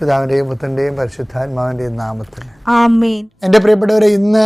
പിതാവിന്റെയും പുത്രന്റെയും പരിശുദ്ധാത്മാവിന്റെയും നാമത്തിൽ. ആമേൻ. എന്റെ പ്രിയപ്പെട്ടവരെ ഇന്ന്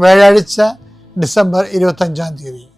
വ്യാഴാഴ്ച ഡിസംബർ ഇരുപത്തഞ്ചാം തീയതി.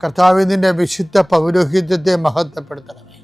കർത്താവെ നിന്റെ വിശുദ്ധ പൗരോഹിത്യത്തെ മഹത്വപ്പെടുത്തണമേ.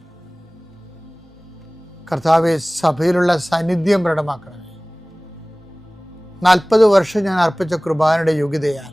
കർത്താവെ സഭയിലുള്ള സാന്നിധ്യം പ്രകടമാക്കണമേ. നാൽപ്പത് വർഷം ഞാൻ അർപ്പിച്ച കൃപാനയുടെ യോഗ്യതയാൽ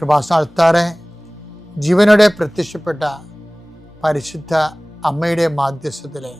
കൃപാസ്ഥാനത്താറെ ജീവനോടെ പ്രത്യക്ഷപ്പെട്ട പരിശുദ്ധ അമ്മയുടെ മാധ്യസ്ഥത്തിലെ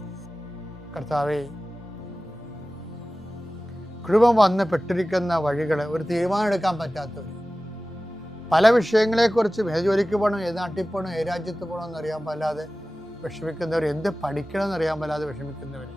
കർത്താവെ കുടുംബം വന്ന് പെട്ടിരിക്കുന്ന വഴികൾ ഒരു തീരുമാനമെടുക്കാൻ പറ്റാത്തവർ പല വിഷയങ്ങളെക്കുറിച്ച് ഏത് ജോലിക്ക് പോകണം ഏത് നാട്ടിൽ പോകണം ഏത് രാജ്യത്ത് പോകണം എന്നറിയാൻ പാടില്ലാതെ വിഷമിക്കുന്നവർ എന്ത് പഠിക്കണം എന്നറിയാൻ പാടില്ലാതെ വിഷമിക്കുന്നവർ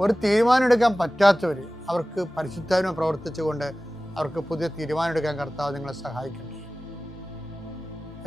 ഒരു തീരുമാനം എടുക്കാൻ പറ്റാത്തവർ അവർക്ക് പരിശുദ്ധാത്മ പ്രവർത്തിച്ചുകൊണ്ട് അവർക്ക് പുതിയ തീരുമാനം എടുക്കാൻ കർത്താവ് നിങ്ങളെ സഹായിക്കട്ടെ.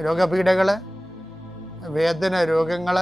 രോഗപീഠകൾ വേദന രോഗങ്ങൾ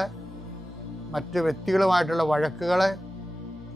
മറ്റ് വ്യക്തികളുമായിട്ടുള്ള വഴക്കുകൾ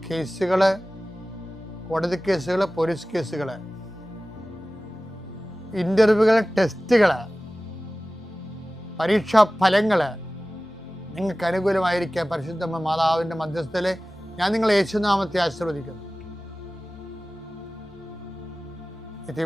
കേസുകൾ കോടതി കേസുകൾ പോലീസ് കേസുകൾ ഇന്റർവ്യൂകൾ ടെസ്റ്റുകൾ പരീക്ഷാ ഫലങ്ങൾ നിങ്ങൾക്ക് അനുകൂലമായിരിക്കുക പരിശുദ്ധ മാതാവിന്റെ മധ്യസ്ഥയിൽ ഞാൻ നിങ്ങളെ യേശുനാമത്തെ ആശീർവദിക്കുന്നു.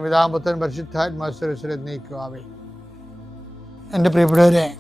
പിതാമ്പത്തൻ പരിശുദ്ധാത്മാശ്വരശ്വരെ നീക്കുവാവേ എന്റെ പ്രിയപ്പെട്ടവരെ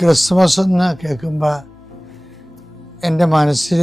ക്രിസ്മസ് എന്ന് കേൾക്കുമ്പോൾ എന്റെ മനസ്സിൽ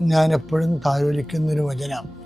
ഞാൻ എപ്പോഴും താലോലിക്കുന്നൊരു വചനം.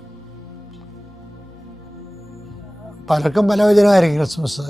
പലർക്കും പല വചനമായിരിക്കും ക്രിസ്മസ്.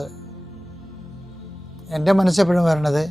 എന്റെ മനസ്സെപ്പോഴും വരണത്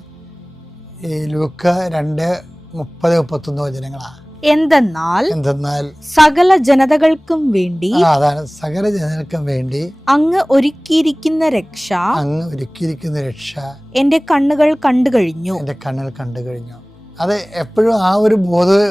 ഈ ലൂക്ക രണ്ട് മുപ്പത് മുപ്പത്തൊന്ന് വചനങ്ങളാണ് എന്തെന്നാൽ എന്തെന്നാൽ സകല ജനതകൾക്കും വേണ്ടി അതാണ്. സകല ജനതകൾക്കും വേണ്ടി അങ്ങ് ഒരുക്കിയിരിക്കുന്ന രക്ഷ അങ്ങ് ഒരുക്കിയിരിക്കുന്ന രക്ഷ എന്റെ കണ്ണുകൾ കണ്ടു കഴിഞ്ഞു. എന്റെ കണ്ണുകൾ കണ്ടു കഴിഞ്ഞു. അത് എപ്പോഴും ആ ഒരു ബോധം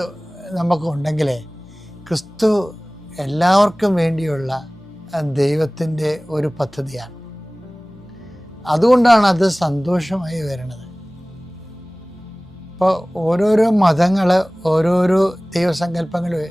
നമുക്ക് ഉണ്ടെങ്കിലേ ക്രിസ്തു എല്ലാവർക്കും വേണ്ടിയുള്ള ദൈവത്തിന്റെ ഒരു പദ്ധതിയാണ്. അതുകൊണ്ടാണ് അത് സന്തോഷമായി വരുന്നത്. ഇപ്പോൾ ഓരോരോ മതങ്ങൾ ഓരോരോ ദൈവസങ്കല്പങ്ങൾ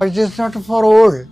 പക്ഷേ ഇറ്റ്സ് നോട്ട് ഫോർ ഓൾ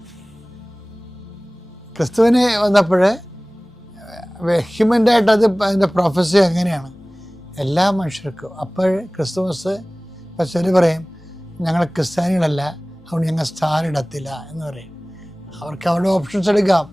ക്രിസ്തുവിനെ വന്നപ്പോൾ വെഹ്യുമെന്റായിട്ട് അത് അതിന്റെ പ്രൊഫസി അങ്ങനെയാണ് എല്ലാ മനുഷ്യർക്കും. അപ്പോൾ ക്രിസ്തുമസ് പക്ഷേ പറയും ഞങ്ങൾ ക്രിസ്ത്യാനികളല്ല അതുകൊണ്ട് ഞങ്ങൾ സ്റ്റാർ ഇടത്തില്ല എന്ന് പറയും. അവർക്ക് അവരുടെ ഓപ്ഷൻസ് എടുക്കാം.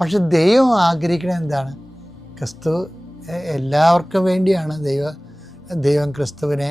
പക്ഷെ ദൈവം ആഗ്രഹിക്കുന്നത് എന്താണ്? ക്രിസ്തു എല്ലാവർക്കും വേണ്ടിയാണ് ദൈവ ദൈവം ക്രിസ്തുവിനെ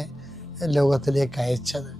ലോകത്തിലേക്ക് അയച്ചത്.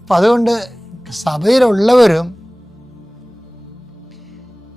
അപ്പം അതുകൊണ്ട് സഭയിലുള്ളവരും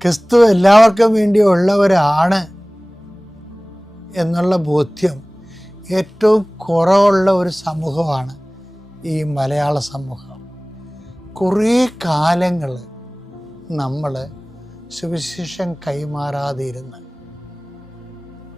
ക്രിസ്തു എല്ലാവർക്കും വേണ്ടി ഉള്ളവരാണ് എന്നുള്ള ബോധ്യം ഏറ്റവും കുറവുള്ള ഒരു സമൂഹമാണ് ഈ മലയാള സമൂഹം. കുറേ കാലങ്ങൾ നമ്മൾ സുവിശേഷം കൈമാറാതെ ഇരുന്ന്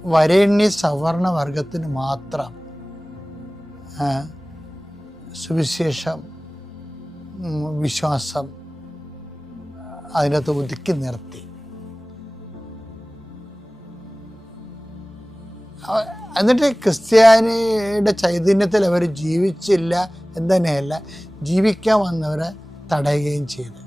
വരേണ്യ സവർണ വർഗത്തിന് മാത്രം സുവിശേഷം വിശ്വാസം അതിനകത്ത് ഒതുക്കി നിർത്തി. എന്നിട്ട് ക്രിസ്ത്യാനിയുടെ ചൈതന്യത്തിൽ അവർ ജീവിച്ചില്ല എന്ന് തന്നെയല്ല ജീവിക്കാൻ വന്നവരെ തടയുകയും ചെയ്ത്.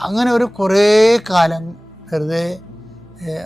അങ്ങനെ ഒരു കുറേ കാലം വെറുതെ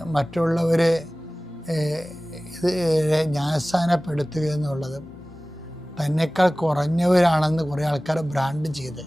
മറ്റുള്ളവരെ ഇത് ന്യായസ്ഥാനപ്പെടുത്തുക എന്നുള്ളതും തന്നെക്കാൾ കുറഞ്ഞവരാണെന്ന് കുറേ ആൾക്കാർ ബ്രാൻഡ് ചെയ്ത്.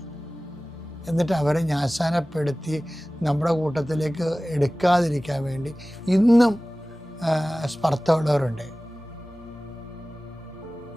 എന്നിട്ട് അവരെ ന്യായസ്ഥാനപ്പെടുത്തി നമ്മുടെ കൂട്ടത്തിലേക്ക് എടുക്കാതിരിക്കാൻ വേണ്ടി ഇന്നും സ്പർദ്ധയുള്ളവരുണ്ട്.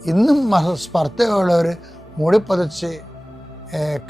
ഇന്നും സ്പർദ്ധയുള്ളവർ മൂടിപ്പതച്ച്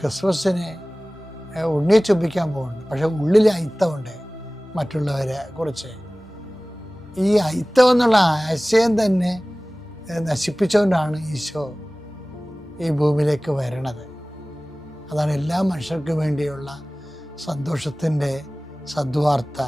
ക്രിസ്മസിനെ ഏ, ഉണ്ണിയെ ചുംബിക്കാൻ പോകുന്നുണ്ട്. പക്ഷെ ഉള്ളിൽ അയിത്തമുണ്ട് മറ്റുള്ളവരെ കുറിച്ച്. ഈ അയിത്തം എന്നുള്ള ആശയം തന്നെ നശിപ്പിച്ചുകൊണ്ടാണ് ഈശോ ഈ ഭൂമിയിലേക്ക് വരണത്. അതാണ് എല്ലാ മനുഷ്യർക്കും വേണ്ടിയുള്ള സന്തോഷത്തിന്റെ സദ്വാർത്ത.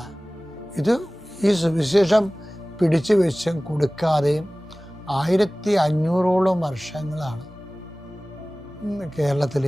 ഇത് ഈ സുവിശേഷം പിടിച്ചു വെച്ചും കൊടുക്കാതെയും ആയിരത്തി അഞ്ഞൂറോളം വർഷങ്ങളാണ് കേരളത്തിൽ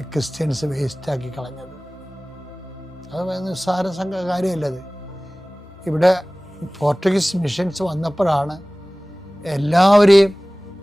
ക്രിസ്ത്യൻസ് വേസ്റ്റാക്കി കളഞ്ഞത്. അത് നിസ്സാര സംഘ കാര്യമല്ലത്. ഇവിടെ പോർച്ചുഗീസ് മിഷൻസ് വന്നപ്പോഴാണ് എല്ലാവരെയും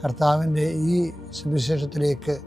കർത്താവിന്റെ ഈ സുവിശേഷത്തിലേക്ക്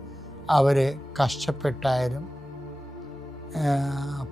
അവരെ കഷ്ടപ്പെട്ടായാലും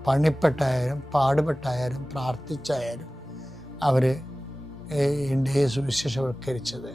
പണിപ്പെട്ടായാലും പാടുപെട്ടായാലും പ്രാർത്ഥിച്ചായാലും അവർ ഇന്ത്യയെ സുവിശേഷവൽക്കരിച്ചത്.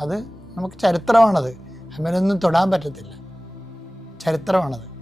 അത് നമുക്ക് ചരിത്രമാണത്. അങ്ങനെയൊന്നും തൊടാൻ പറ്റത്തില്ല. ചരിത്രമാണത്.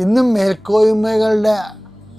ഇന്നും മേൽക്കോയ്മകളുടെ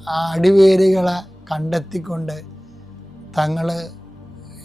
അടിവേരുകളെ കണ്ടെത്തിക്കൊണ്ട് തങ്ങൾ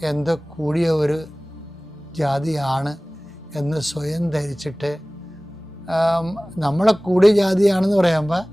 എന്തോ കൂടിയ ഒരു ജാതിയാണ് എന്ന് സ്വയം ധരിച്ചിട്ട് നമ്മളെ കൂടിയ ജാതിയാണെന്ന് പറയുമ്പോൾ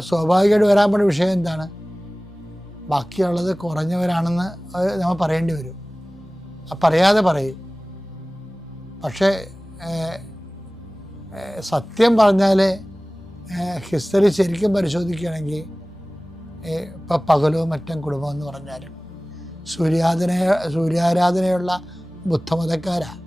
സ്വാഭാവികമായിട്ട് വരാൻ പോണ വിഷയം എന്താണ്? ബാക്കിയുള്ളത് കുറഞ്ഞവരാണെന്ന് നമ്മൾ പറയേണ്ടി വരും. പറയാതെ പറയും. പക്ഷേ സത്യം പറഞ്ഞാൽ ഹിസ്റ്ററി ശരിക്കും പരിശോധിക്കുകയാണെങ്കിൽ ഇപ്പം പകലോ മറ്റും കുടുംബം എന്ന് പറഞ്ഞാലും സൂര്യാധന സൂര്യാരാധനയുള്ള ബുദ്ധമതക്കാരാ.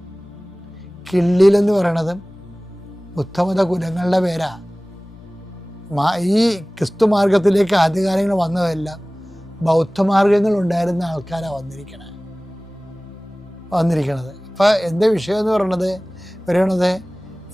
കിള്ളിലെന്ന് പറയണതും ബുദ്ധമത കുലങ്ങളുടെ പേരാ. മാ- ഈ ക്രിസ്തു മാർഗത്തിലേക്ക് ആദ്യകാലങ്ങൾ വന്നതെല്ലാം ബൗദ്ധമാർഗങ്ങൾ ഉണ്ടായിരുന്ന ആൾക്കാരാണ് വന്നിരിക്കണത് വന്നിരിക്കണത്. അപ്പം എന്റെ വിഷയം എന്ന് പറയണത്? പറയണത്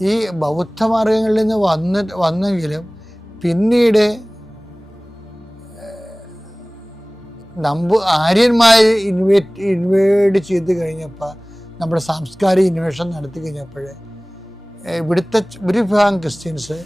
ഈ ബൗദ്ധ ബൗദ്ധമാർഗങ്ങളിൽ നിന്ന് വന്ന് വന്നെങ്കിലും പിന്നീട് നമ്പു ആര്യന്മാർ ഇൻവേറ്റ് ഇൻവേഡ് ചെയ്ത് കഴിഞ്ഞപ്പോൾ നമ്മുടെ സാംസ്കാരിക ഇൻവേഷൻ നടത്തി കഴിഞ്ഞപ്പോൾ ഇവിടുത്തെ ഒരു വിഭാഗം ക്രിസ്ത്യൻസ്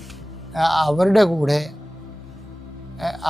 അവരുടെ കൂടെ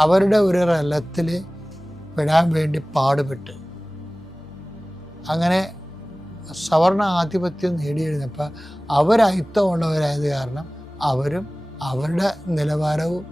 അവരുടെ ഒരു റലത്തിൽ പെടാൻ വേണ്ടി പാടുപെട്ട്. അങ്ങനെ സവർണ ആധിപത്യം നേടിയിരുന്നപ്പോൾ അവരയുത്തമുള്ളവരായത് കാരണം അവരും അവരുടെ നിലവാരവും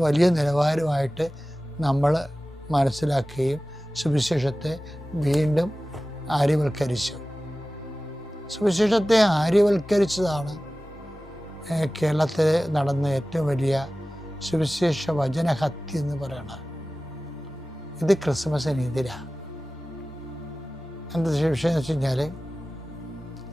വലിയ നിലവാരമായിട്ട് നമ്മൾ മനസ്സിലാക്കുകയും സുവിശേഷത്തെ വീണ്ടും ആര്യവൽക്കരിച്ചു. സുവിശേഷത്തെ ആര്യവൽക്കരിച്ചതാണ് കേരളത്തിൽ നടന്ന ഏറ്റവും വലിയ സുവിശേഷ വചനഹത്യ എന്ന് പറയുന്നത്. ഇത് ക്രിസ്മസിനെതിരാണ് എന്താ വിഷയം എന്ന് വെച്ച് കഴിഞ്ഞാൽ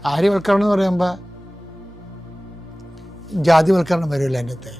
ആര്യവൽക്കരണം എന്ന് പറയുമ്പോൾ ജാതിവൽക്കരണം വരുമല്ലോ എന്റെ അകത്ത്.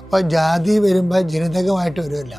അപ്പം ജാതി വരുമ്പോൾ ജനിതകമായിട്ട് വരുമല്ല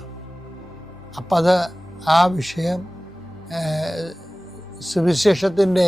അപ്പം അത് ആ വിഷയം സുവിശേഷത്തിന്റെ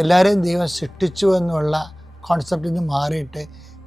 എല്ലാവരെയും ദൈവം സൃഷ്ടിച്ചു എന്നുള്ള കോൺസെപ്റ്റിൽ നിന്ന് മാറിയിട്ട്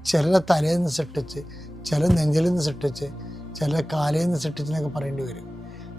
ചിലരെ തലയിൽ നിന്ന് സൃഷ്ടിച്ച് ചില നെഞ്ചിൽ നിന്ന് സൃഷ്ടിച്ച് ചില കാലയിൽ നിന്ന് സൃഷ്ടിച്ചെന്നൊക്കെ പറയേണ്ടി വരും.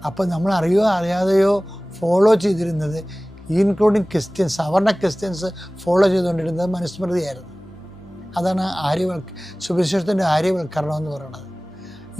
അപ്പോൾ നമ്മൾ അറിയോ അറിയാതെയോ ഫോളോ ചെയ്തിരുന്നത് ഇൻക്ലൂഡിങ് ക്രിസ്ത്യൻസ് സവർണ ക്രിസ്ത്യൻസ് ഫോളോ ചെയ്തുകൊണ്ടിരുന്നത് മനുസ്മൃതിയായിരുന്നു. അതാണ് ആര്യവൽക്ക സുവിശേഷത്തിന്റെ ആര്യവൽക്കരണം എന്ന് പറയുന്നത്.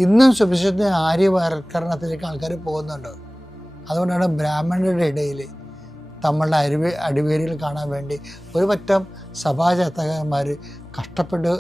ഇന്നും സുവിശേഷത്തിന്റെ ആര്യവൽക്കരണത്തിലേക്ക് ആൾക്കാർ പോകുന്നുണ്ട്. അതുകൊണ്ടാണ് ബ്രാഹ്മണരുടെ ഇടയിൽ തമ്മിലുള്ള അരുവി അടിവേരികൾ കാണാൻ വേണ്ടി ഒരു പറ്റം സഭാചാത്തകന്മാർ കഷ്ടപ്പെട്ട്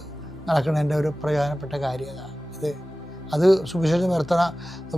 നടക്കുന്നതിന്റെ ഒരു പ്രധാനപ്പെട്ട കാര്യം ഇത് അത് സുവിശേഷം വരുത്തണ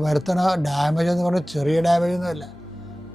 വരുത്തണ ഡാമേജ് എന്ന് പറഞ്ഞാൽ ചെറിയ ഡാമേജ് ഒന്നുമല്ല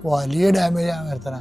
വലിയ ഡാമേജാണ് വരുത്തണ.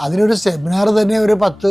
അതിനൊരു സെമിനാർ തന്നെ ഒരു പത്ത്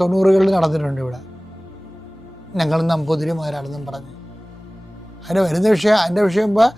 തൊണ്ണൂറുകളിൽ നടന്നിട്ടുണ്ട് ഇവിടെ. ഞങ്ങൾ നമ്പൂതിരിമാരാണെന്നും പറഞ്ഞ്. അതിന് വരുന്ന വിഷയം അതിന്റെ വിഷയം ഇപ്പോൾ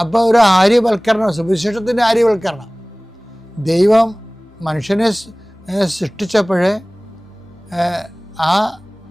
അപ്പോൾ ഒരു ആര്യവൽക്കരണം സുവിശേഷത്തിന്റെ ആര്യവൽക്കരണം. ദൈവം മനുഷ്യനെ സൃഷ്ടിച്ചപ്പോഴേ ആ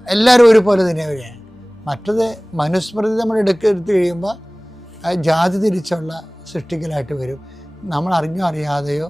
എല്ലാവരും ഒരുപോലെ തന്നെ വരികയാണ്. മറ്റത് മനുസ്മൃതി നമ്മൾ എടുക്കെടുത്ത് കഴിയുമ്പോൾ ജാതി തിരിച്ചുള്ള സൃഷ്ടിക്കലായിട്ട് വരും. നമ്മൾ അറിഞ്ഞോ അറിയാതെയോ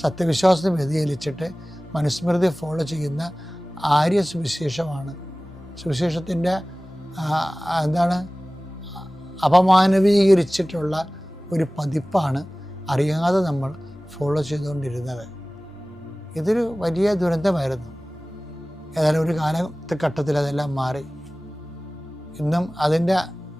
സത്യവിശ്വാസം വ്യതിചലിച്ചിട്ട് മനുസ്മൃതി ഫോളോ ചെയ്യുന്ന ആര്യ സുവിശേഷമാണ്. സുവിശേഷത്തിന്റെ എന്താണ് അപമാനവീകരിച്ചിട്ടുള്ള ഒരു പതിപ്പാണ് അറിയാതെ നമ്മൾ ഫോളോ ചെയ്തുകൊണ്ടിരുന്നത്. ഇതൊരു വലിയ ദുരന്തമായിരുന്നു. ഏതായാലും ഒരു കാലത്തെ ഘട്ടത്തിൽ അതെല്ലാം മാറി. ഇന്നും അതിന്റെ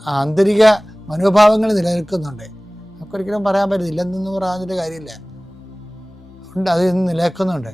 ആന്തരിക മനോഭാവങ്ങൾ നിലനിൽക്കുന്നുണ്ട്. നമുക്കൊരിക്കലും പറയാൻ പറ്റില്ല ഇല്ലെന്നൊന്നും പറയാതിന്റെ കാര്യമില്ല. ഉണ്ട് അത് ഇന്ന് നിലനിൽക്കുന്നുണ്ട്.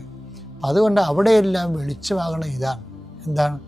അതുകൊണ്ട് അവിടെയെല്ലാം വെളിച്ചമാകണ ഇതാണ്. എന്താണ്?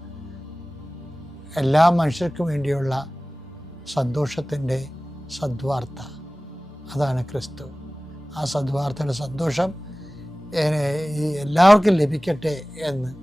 എല്ലാ മനുഷ്യർക്കും വേണ്ടിയുള്ള സന്തോഷത്തിന്റെ സദ്വാർത്ത. അതാണ് ക്രിസ്തു. ആ സദ്വാർത്തയുടെ സന്തോഷം ഈ എല്ലാവർക്കും ലഭിക്കട്ടെ എന്ന്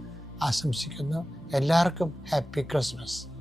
ആശംസിക്കുന്നു. എല്ലാവർക്കും ഹാപ്പി ക്രിസ്മസ്.